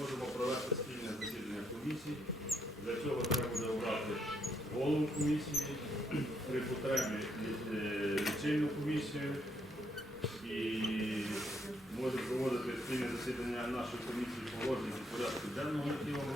можемо провести спільне засідання комісії. Для цього треба буде обрати голову комісії, при потребі е, лічильну комісію і може проводити спільне засідання нашої комісії погодження порядку денного, який вам.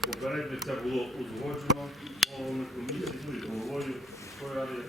Попередньо це було узгоджено головами комісії, ну і головою міської ради,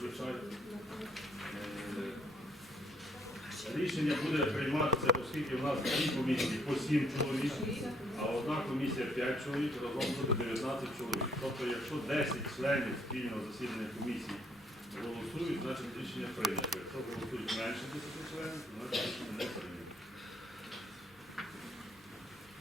звичайно. Е, Рішення буде прийматися, оскільки в нас дві комісії по 7 чоловік, а одна комісія 5 чоловік, разом буде 19 чоловік. Тобто, якщо 10 членів спільного засідання комісії голосують, значить рішення прийнято. Якщо голосують менше 10 членів, значить рішення не прийнято.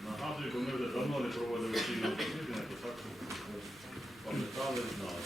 Нагадую, бо ми вже давно не проводили спільного засідання, то так пам'ятали, знали.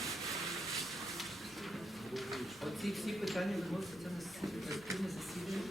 Оці всі питання відносяться на спільне засідання.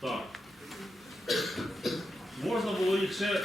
Так. Можна було їх ще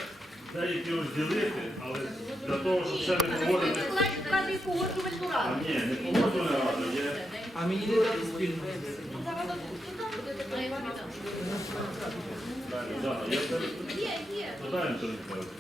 деякі розділити, але для того, щоб ще не проводити. Каже погоджувальну А раду. ні, не погоджували раду, є. А мені не дали спільного Ну, засідання. зараз туди будете приймати. Да, я це Є, є. питаю, Антон Миколаївич.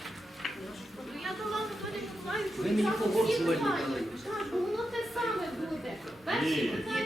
Я дала Анатолію Миколаївичу. Ви мені питання. дали. Так, бо воно те саме буде. Перші Ні. Ми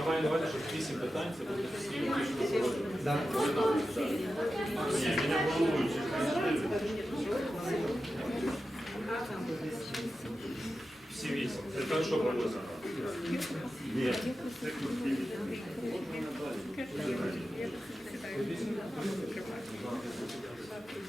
маємо.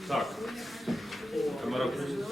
Так. Камера включена.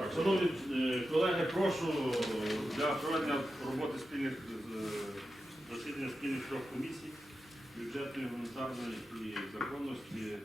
Так, шановні е, колеги, прошу для проведення роботи спільних е, засідання спільних трьох комісій бюджетної, гуманітарної і законності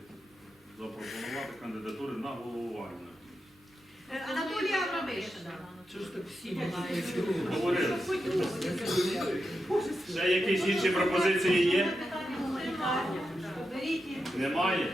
запропонувати кандидатури на головування. Анатолія Абрамишина. Чого ж так всі? Говорили. Ще якісь інші пропозиції є? Немає?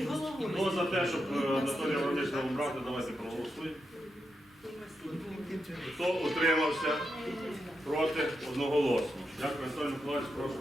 Хто за те, щоб е, Анатолія Володимировича обрати, давайте проголосуємо. Хто утримався? Проти одноголосно. Дякую, Анатолій Миколаївич, прошу.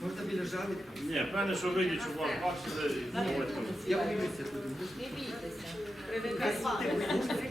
Можна біля жаліка? Ні, певне, що вийдіть, щоб вас бачили. і давайте. Я боюся тут. Не бійтеся.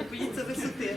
Боїться висоти.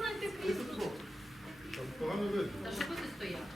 Знаєте, крісло. Та що буде стояти?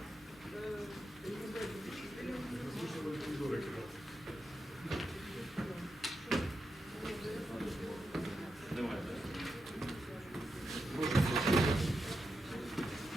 Давайте.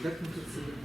Як ми тут сидимо?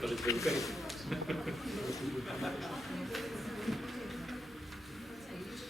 Кажуть, привикайте.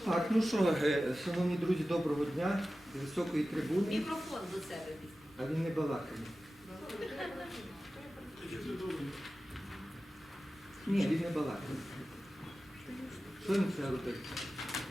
Так, ну що, е, шановні друзі, доброго дня. З високої трибуни. Мікрофон до себе. А він не балакає. Ні, він не балакає. Що він треба робити?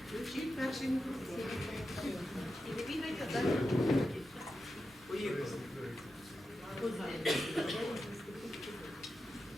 Включіть перший мікрофон. І не бігайте далі. Поїхали.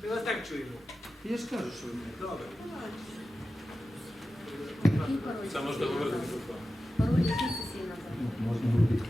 Ми вас так чуємо. Я ж кажу, що він не. Добре. Це можна говорити. Пароль який сесійна Можна говорити.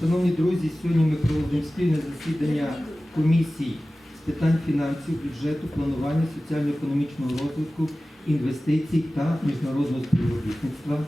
Шановні друзі, сьогодні ми проводимо спільне засідання комісій з питань фінансів, бюджету, планування, соціально-економічного розвитку, інвестицій та міжнародного співробітництва,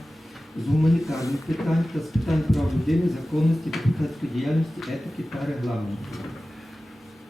з гуманітарних питань та з питань прав людини, законності, депутатської діяльності, етики та регламенту.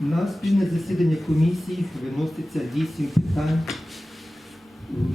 На спільне засідання комісії виноситься вісім питань.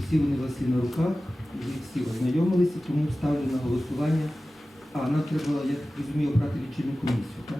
Всі вони є на руках, ви всі ознайомилися, тому ставлю на голосування. А, нам треба, я так розумію, обрати лічильну комісію, так?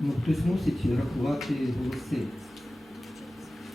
Ну, хтось мусить рахувати голоси.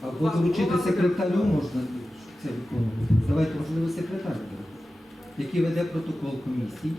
Або доручити секретарю можна це виконувати. Давайте, можливо, секретар, буде, який веде протокол комісії,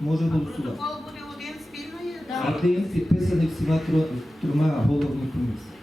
може голосувати. Протокол буде один спільної? Один підписаний всіма тро- трьома головами комісії.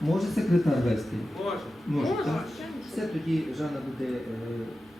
Може секретар вести? Може. Може, Може, так? Все, тоді Жанна буде е,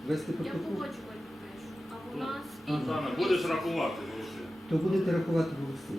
вести Я протокол. погоджувальну пишу. А у нас Оксана, будеш рахувати голоси. То будете рахувати голоси.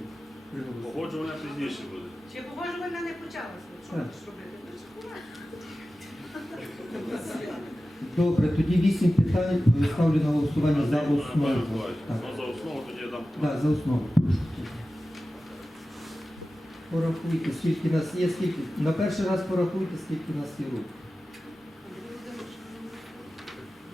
при. Погоджування пізніше буде. Ще погоджувальна не почалася. Що Так. будеш робити? Будеш Добре, тоді вісім питань е, ставлю на голосування за основу. Так, Ну, за основу тоді я дам. да, за основу. Прошу. Порахуйте, скільки нас є, скільки. На перший раз порахуйте, скільки нас є рук.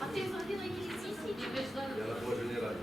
А ти взагалі на якій сесії? Я на положенні раді.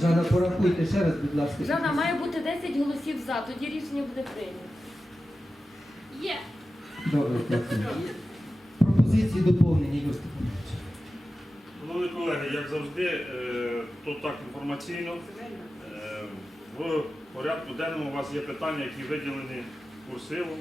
Жанна, порахуйте ще раз, будь ласка. Жанна, має бути 10 голосів за, тоді рішення буде прийнято. Є. Добре, дякую. Пропозиції доповнення, Ігор Степанович. Шановні колеги, як завжди, е, то так інформаційно. Е, В порядку денному у вас є питання, які виділені курсивом.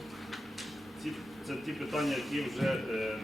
Це ті питання, які вже е,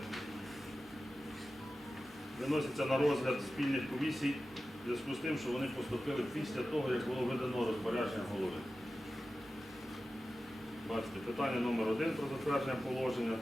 виносяться на розгляд спільних комісій в зв'язку з тим, що вони поступили після того, як було видано розпорядження голови. Бачите, питання номер один про затвердження положення.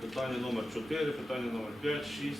Питання номер 4, питання номер 5, 6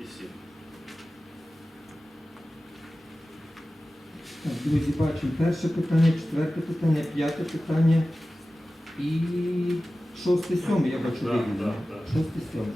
і 7. Так, друзі, бачимо перше питання, четверте питання, п'яте питання і шосте, сьоме, я бачу Да, виведено. да, да. Шосте, сьоме.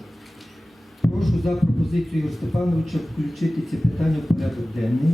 Прошу за пропозицію Ігоря Степановича включити ці питання в порядок денний.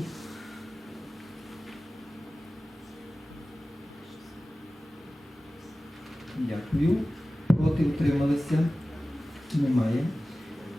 Дякую. Проти утрималися? Немає.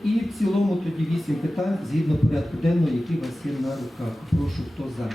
І в цілому тоді вісім питань згідно порядку денного, які у вас є на руках. Прошу, хто за?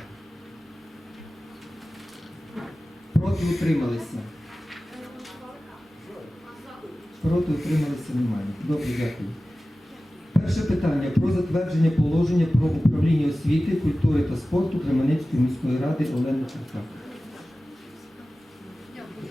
Проти утрималися? Проти утрималися немає. Добре, дякую. Перше питання про затвердження положення про управління освіти, культури та спорту Кременецької міської ради Олени Черкак. Дякую.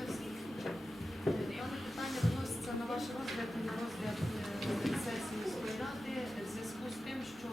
Дане питання виноситься на ваш розгляд і на розгляд е, сесії міської ради в зв'язку з тим, що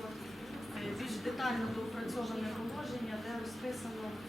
е, більш детально доопрацьоване положення, де розписано в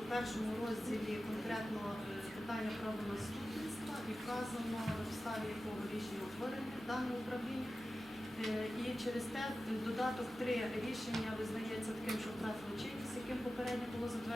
в першому розділі конкретно е, питання правонаступництва і вказано на підставі якого рішення утворення дане управління. Е, І через те додаток 3 рішення визнається таким, що втратило чинність, яким попередньо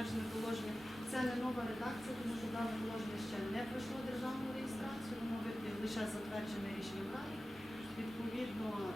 затверджене положення. Це не нова редакція, тому що дане положення ще не пройшло державну реєстрацію, воно лише затверджене рішенням ради. Відповідно, е,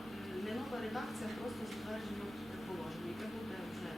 не нова редакція, просто затверджено положення, яке буде вже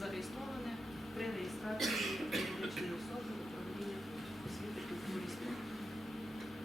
зареєстроване при реєстрації юридичної особи в управління освіти, культури спорту.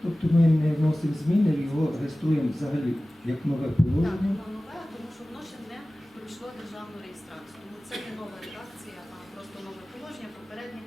Тобто ми не вносимо зміни, його реєструємо взагалі як нове положення? Так, воно нове, тому що воно ще не пройшло державну реєстрацію. Тому це не нова редакція, а просто нове положення. Попереднє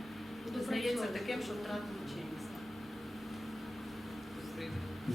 визнається таким, що втратило чинність.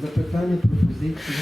Запитання, пропозиції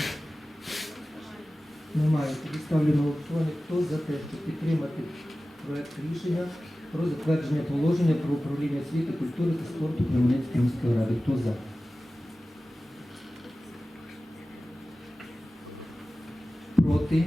немає. Тоді ставлю на голосування. Хто за те, щоб підтримати проект рішення про затвердження положення про управління освіти, культури та спорту Кременецької міської ради? Хто за? Проти?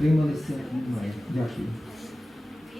Утрималися? Немає. Дякую.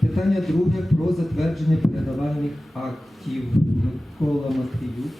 Питання друге про затвердження передавальних актів. Микола Матвіюк.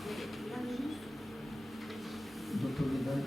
Доповідай.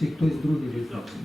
Чи хтось другий визначений?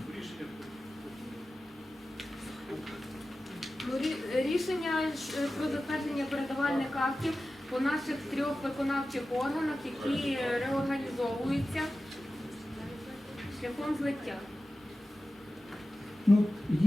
Ну, рі- Рішення ж, е, про затвердження передавальних актів по наших трьох виконавчих органах, які е, реорганізовуються шляхом злиття. Ну,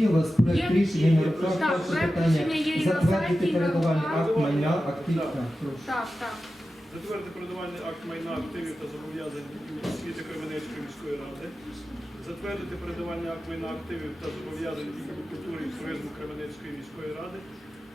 є у вас проект Є. рішення на руках. Так, Перше питання. Затвердити передавальний акт майна, актив. Так. Так. Затвердити передавальний акт майна активів та зобов'язань освіти Кременецької міської ради. Затвердити передавальний акт майна активів та зобов'язань відділу культури і туризму Кременецької міської ради.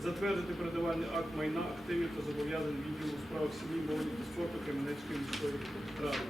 Затвердити передавальний акт майна активів та зобов'язань відділу у справах сім'ї, молоді та спорту Кременецької міської ради.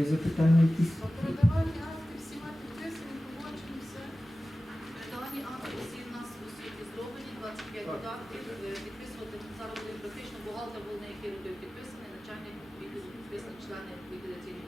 Є запитання якісь? Передавальні акти всі ми підписані, погоджені, все. Дані акти всі в нас у світі 25 додатків. Е, Підписувати буде практично бухгалтер головний, який робив підписаний, начальник відділу підписаний, члени ліквідаційної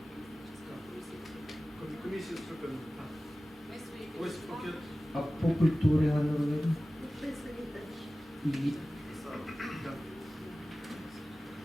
комісії. Ком- Комісія з питань. Ми свої Ось пакет. А по культурі Ганна Ровина? І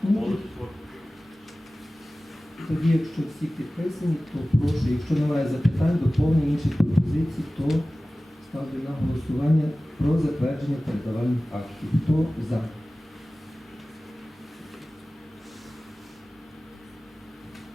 ну, Молодь спорт. тоді, якщо всі підписані, то прошу, якщо немає запитань, доповнень інших пропозицій, то ставлю на голосування про затвердження передавальних актів. Хто за?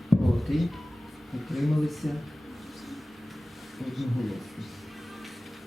Проти? Утрималися? Одноголосно.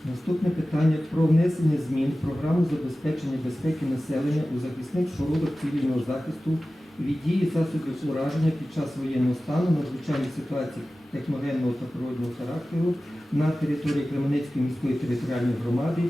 Наступне питання про внесення змін в програму забезпечення безпеки населення у захисних спорудах цивільного захисту від дії засобів ураження під час воєнного стану, надзвичайних ситуацій техногенного та природного характеру на території Кременецької міської територіальної громади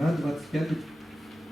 на 25,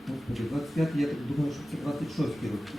господи, 25, я так думаю, що це 26 роки.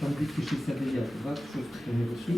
Там 269, 26 тому роки.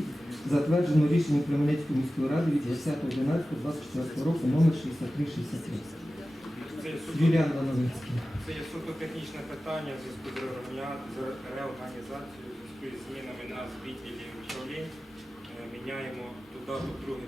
Затверджено рішенням Кременецької міської ради від 10.11.24 року номер 6363. Це є суто- Юліан Лановицький. Це є суто технічне питання в зв'язку з реорганізацією, в зв'язку з змінами назв відділів управлінь. Е, Міняємо додаток другий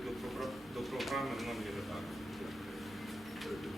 до програми в новій редакції.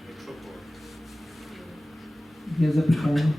Якщо коротко. Є запитання?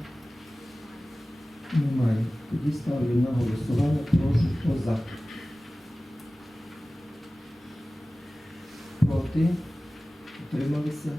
Немає. Тоді ставлю на голосування. Прошу, хто за? Проти? Утрималися?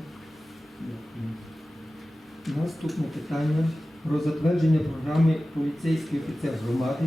Наступне питання про затвердження програми поліцейський офіцер громади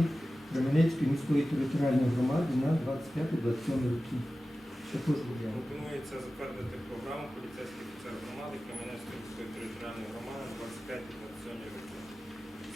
Кременецької міської територіальної громади на 25-27 роки. Також. Пропонується затвердити програму поліцейський офіцер громади Кременецької міської територіальної громади на 25-27 роки.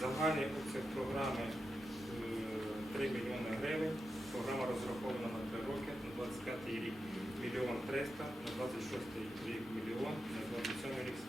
Загальний обсяг програми е, 3 мільйони гривень. Програма розрахована на 3 роки, на 25 рік мільйон 300, на 26 рік мільйон, на 27 рік 700 тисяч.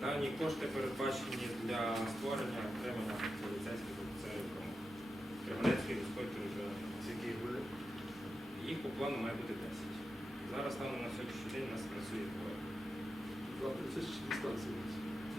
Дані кошти передбачені для створення отримання поліцейських офіцерів. Кременецької міської територіальної громади. Їх по плану має бути 10. Зараз станом на сьогоднішній день у нас працює двоє. Два поліцейські станції.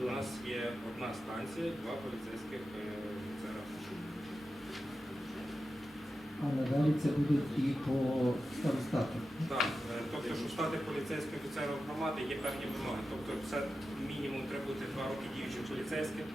У нас є одна станція, два поліцейських е, офіцера. А надалі це будуть і по старостатах. Так, е, тобто, щоб стати поліцейським офіцером громади, є певні вимоги. Тобто це мінімум треба бути два роки діючим поліцейським,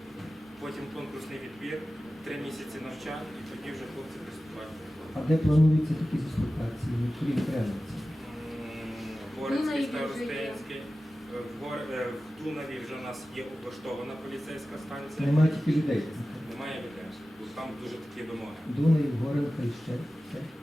потім конкурсний відбір, три місяці навчання і тоді вже хлопці приступають. А де плануються такі дислокації, крім Кремниці? Горецький, вже. Старостинський. Е, В, е, в Дунаві вже у нас є облаштована поліцейська станція. Немає тільки людей. Немає людей, бо там дуже такі вимоги. Дунаїв, Горенка і ще.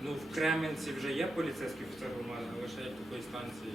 Ну, в Кременці вже є поліцейський офіцер громади, але ще як такої станції.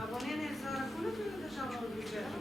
А вони не за рахунок державного бюджету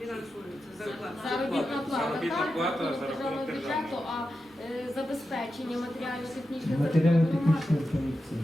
фінансуються, зарплата. Заробітна плата, Заробітна плата рахунок за рахунок державного бюджету, а е, забезпечення матеріально-технічне Матеріально-технічної комісії.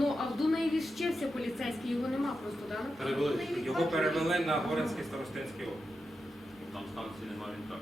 Ну, а в Дунаєві ж вчився поліцейський, його нема просто, так? Його перевели на Горенський старостинський округ. Там станції немає він так.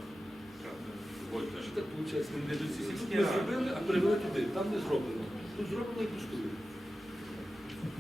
Що так виходить? Ці Сільські ми зробили, а перевели туди. Там не зроблено. Тут зроблено і пустує.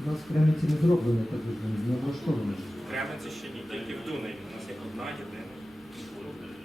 У нас в Кремниці не зроблено так, не облаштовано. В Кременці ще ні, тільки в Дунаї. У нас є одна єдина.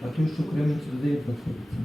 А той, що в Кремниці де він знаходиться?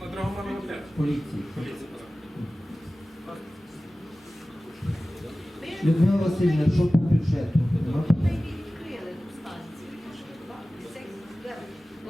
На Драгоманова 5. Поліції. Людмила Васильівна, що по бюджету?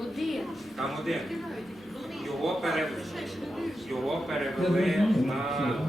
Один. Там один. Його, перевели на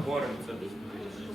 Горенцю.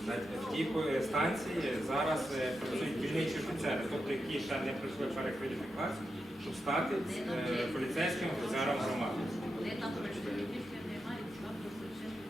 На тій станції зараз е, працюють дільничі офіцери, тобто які ще не пройшли перекваліфікацію, щоб стати е, поліцейським офіцером громади.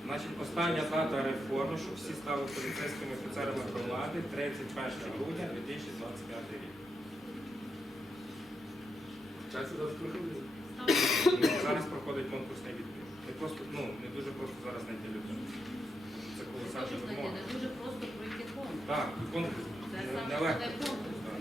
Значить, остання дата реформи, щоб всі стали поліцейськими офіцерами громади 31 грудня 2025 рік. Зараз проходить конкурсний відбір. Не просто, ну, не дуже просто зараз знайти людину. Це колосальні Дуже не дуже просто пройти конкурс. Так, конкурс Це не- саме нелегко. конкурс. Так.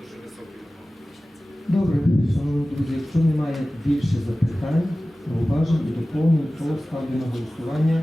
Дуже високі вимоги. Добре, шановні друзі, якщо немає більше запитань, зауважень і доповнень, то ставлю на голосування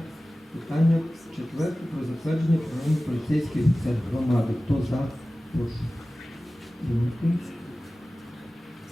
питання четверте про затвердження програми поліцейський офіцер громади. Хто за? Прошу.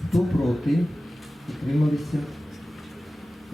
Хто проти? Утрималися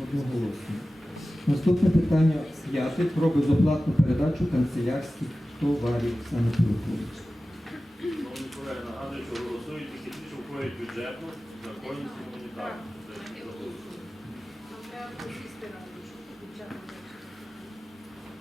одноголосно. Наступне питання п'яте про безоплатну передачу канцелярських товарів. Саме. Шановні колеги, нагадую, що голосують тільки ті, що входять бюджетно, законність і не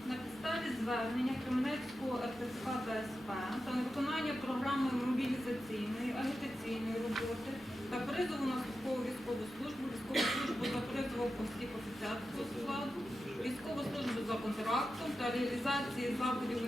На підставі звернення Кременецького РТЦК та СП та на виконання програми мобілізаційної, агітаційної роботи та призову на службову військову службу, військову службу за призовом осіб офіцерського складу, військову службу за контрактом та реалізації заходів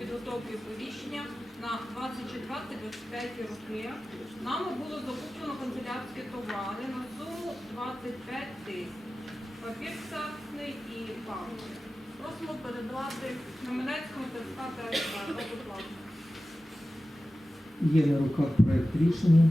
підготовки повіщення на 24-25 роки. Нами було закуплено канцелярські товари на суму 25 тисяч. Папір ксаксний і пам'ять. Просимо передавати Кременецькому ТСК та СК. Є на руках проект рішення.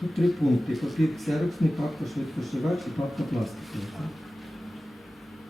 Тут три пункти. Папір ксероксний, папка швидкошивач і папка пластикова.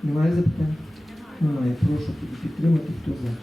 Немає запитань? Немає. Прошу підтримати, хто за.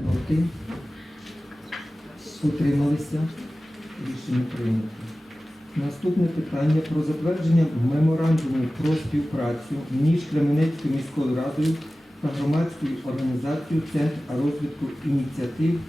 Проти. Утрималися. Рішення прийнято. Наступне питання про затвердження меморандуму про співпрацю між Кременецькою міською радою та громадською організацією Центр розвитку ініціатив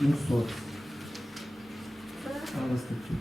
Інсорс. Алла Стецюк.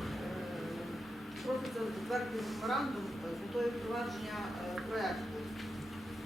Проситься затвердити меморандум е, з метою впровадження е, проекту.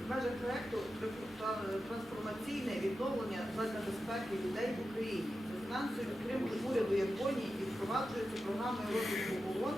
В межах проекту тр- трансформаційне відновлення безпеки людей в Україні. За фінансовою підтримкою уряду Японії і впроваджується програмою розвитку ООН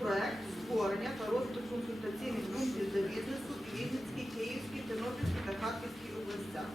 проект створення та розвиток консультаційних пунктів для бізнесу у Вінницькій, Київській, Тернопільській та Харківській областях.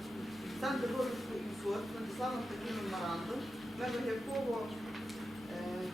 Центр розвитку інсорс надіслав нам такий меморандум, в межах якого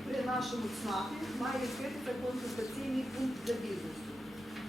при нашому ЦНАПі має відкритися консультаційний пункт для бізнесу.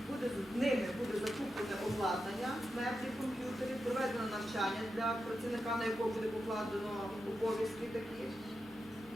Буде ними буде закуплене обладнання, меблі, комп'ютери, проведено навчання для працівника, на якого буде покладено обов'язки такі.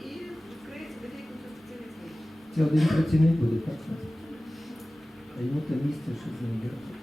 І відкриється такий консультаційний пункт. Це один працівник буде, так? А йому там місце, що з ним робити.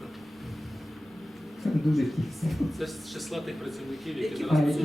Там дуже тісно. Це з числа тих працівників, Які зараз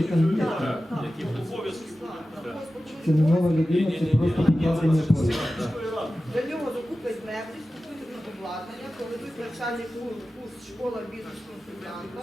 Так, які так. Обов'язки. Це не нова людина, це просто міської ради. Для нього закуплять меблі, закуплять обладнання, проведуть навчальний курс, курс школа бізнес-консультанта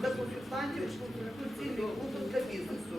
для консультантів консультаційний курс для бізнесу.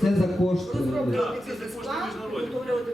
Це, за кошт. е, розроблювати бізнес-план, підготовлювати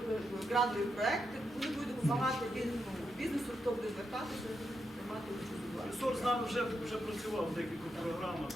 грантові проекти, вони будуть допомагати бізнесу, бізнесу, хто буде звертатися, приймати участь Ресурс з нами вже, вже працював в декількох програмах.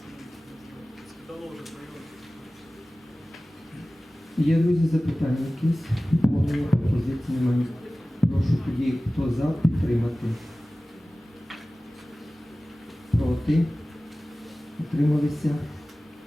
Скидало вже знайомі. Є друзі запитання якісь? Доповнення пропозиції немає. Прошу тоді, хто за, підтримати. Проти. Утрималися.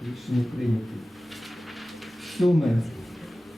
Рішення прийнято. Сьоме.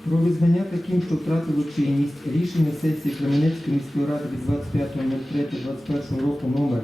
Про визнання таким, що втратило чинність рішення сесії Кременецької міської ради від 25.03.21 року номер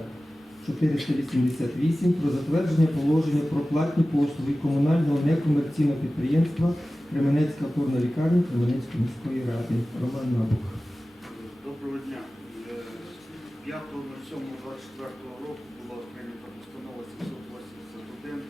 488 про затвердження положення про платні послуги комунального некомерційного підприємства Кременецька опорна лікарня Кременецької міської ради. Роман Набух. Доброго дня. Е, 5.07.24 року була прийнята постанова 781.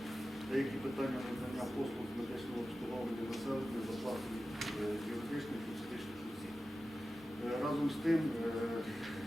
Деякі питання надання послуг медичного обслуговування населення за платою е, юридичних і фізичних осіб. Е, Разом з тим, е,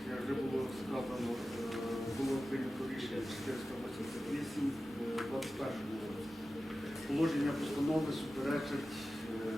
як вже було сказано, е, було прийнято рішення 488 е, 21 році. Положення постанови суперечать е,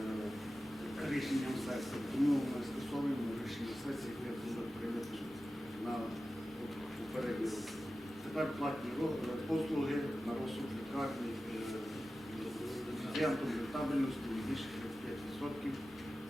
рішенням сесії. Тому ми скасовуємо рішення сесії, яке було прийнято на попередній році. Тепер платні послуги на розсуд лікарні е, коефіцієнтом рентабельності більше як 5%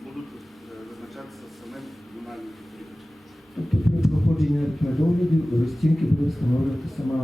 будуть е, визначатися самим комунальним підприємством. Тобто при проходженні медоглядів розцінки буде встановлювати сама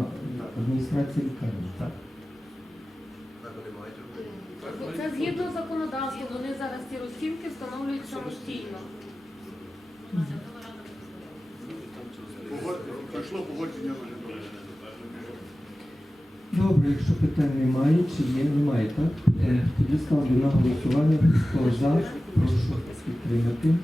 адміністрація лікарні. Так. Це згідно законодавства, вони зараз ці розцінки встановлюють самостійно. Погодь- Пройшло погодження наглядового. Добре, якщо питань немає, чи є, немає, так? Е, Тоді ставлю на голосування. Хто за, прошу підтримати.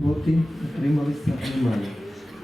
Проти, утрималися, немає.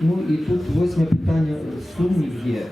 Ну і тут восьме питання е, сумнів є. Е,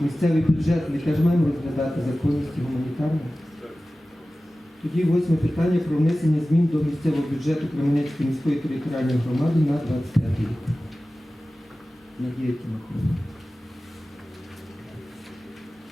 Місцевий бюджет ми теж маємо розглядати законність гуманітарну. Тоді восьме питання про внесення змін до місцевого бюджету Кременецької міської територіальної громади на 25 рік. Надія Тимохова.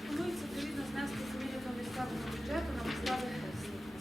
Планується відповідно знести зміни до місцевого бюджету на підставі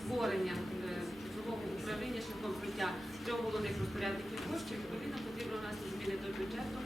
створення е, житлового управління шляхом злиття трьох головних розпорядників коштів. Відповідно, потрібно внести зміни до бюджету,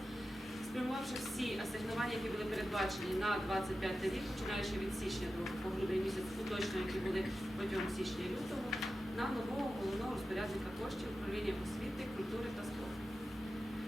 спрямувавши всі асигнування, які були передбачені на 25 рік, починаючи від січня до грудень місяць, уточно, які були протягом січня і лютого, на нового головного розпорядника коштів управління освіти, культури та спорту.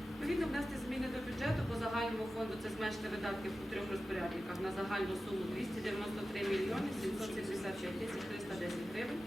Відповідно, внести зміни до бюджету по загальному фонду це зменшити видатки по трьох розпорядниках на загальну суму 293 мільйони 775 тисяч 310 гривень.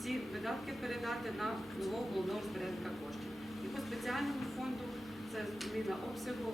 Ці видатки передати на нового головного розпорядника коштів. І по спеціальному це зміна обсягу,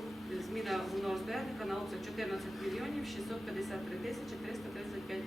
зміна головного розпорядника на обсяг 14 мільйонів 653 тисячі 335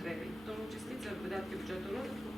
гривень. В тому числі це видатки бюджету розвитку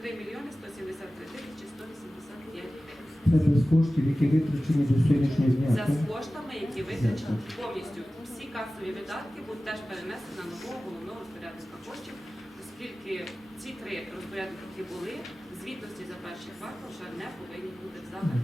3 мільйони 173 тисячі 185 гривень. Це без коштів, які витрачені до сьогоднішнього дня. За так? коштами, які витрачені повністю всі касові видатки будуть теж перенесені на нового головного розпорядника коштів, оскільки ці три розпорядники, які були, звітності за перший квартал вже не повинні бути взагалі.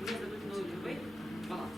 Вони дадуть нульовий баланс.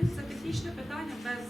Тобто Це технічне питання без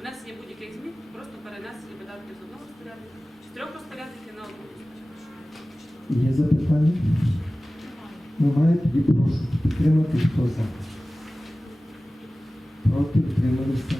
внесення будь-яких змін, просто перенесення видатків з одного розпорядника чи з трьох розпорядників на одного. Є запитання? Немає, тоді прошу підтримати, хто за. Проти, утрималися.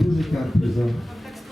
Дуже дякую за